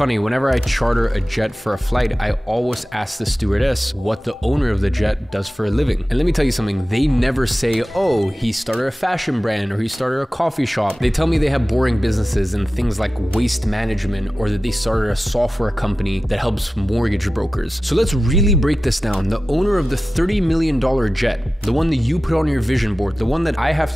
funny, whenever I charter a jet for a flight, I always ask the stewardess what the owner of the jet does for a living. And let me tell you something, they never say, oh, he started a fashion brand or he started a coffee shop. They tell me they have boring businesses and things like waste management or that they started a software company that helps mortgage brokers. So let's really break this down. The owner of the $30 million jet, the one that you put on your vision board, the one that I have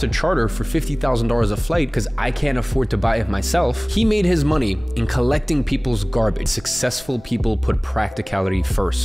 to charter for $50,000 a flight because I can't afford to buy it myself, he made his money in collecting people's garbage. Successful people put practicality first.